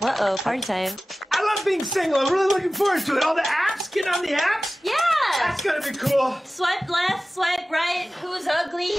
party time. I love being single. I'm really looking forward to it. All the apps, getting on the apps. Yeah! That's gonna be cool. Swipe left, swipe right. Who's ugly?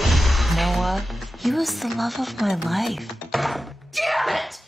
Noah, he was the love of my life. Damn it!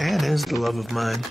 Anne is the love of mine.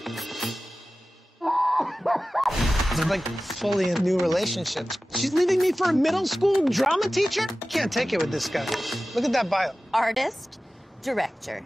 They're like fully in new relationships. She's leaving me for a middle school drama teacher? Can't take it with this guy. Look at that bio. Artist, director,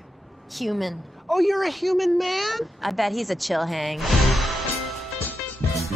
human. Oh, you're a human man? I bet he's a chill hang.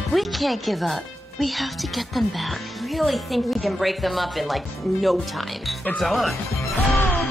We can't give up. We have to get them back. I Really think we can break them up in like no time. It's on. Oh,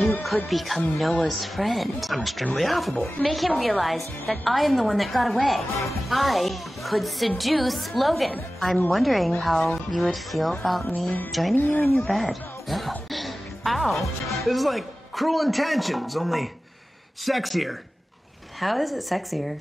you could become Noah's friend. I'm extremely affable. Make him realize that I am the one that got away. I could seduce Logan. I'm wondering how you would feel about me joining you in your bed. Ow. This is like Cruel Intentions, only sexier. How is it sexier?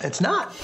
It's not.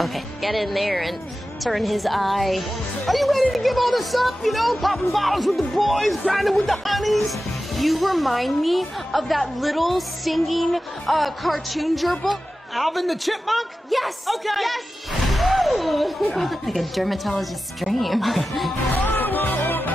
Okay, get in there and turn his eye. Are you ready to give all this up? You know, popping bottles with the boys, grinding with the honeys? You remind me of that little singing uh, cartoon gerbil. Alvin the Chipmunk? Yes. Okay. Yes. Like a dermatologist's dream.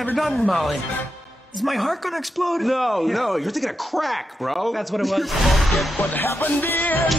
I've never done Molly. Is my heart gonna explode? No, no, you're thinking of crack, bro. That's what it was. what happened in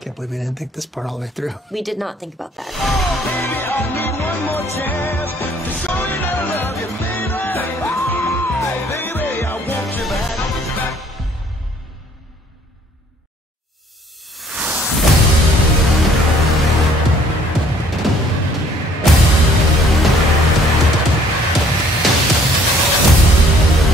Can't believe we didn't think this part all the way through. we did not think about that. I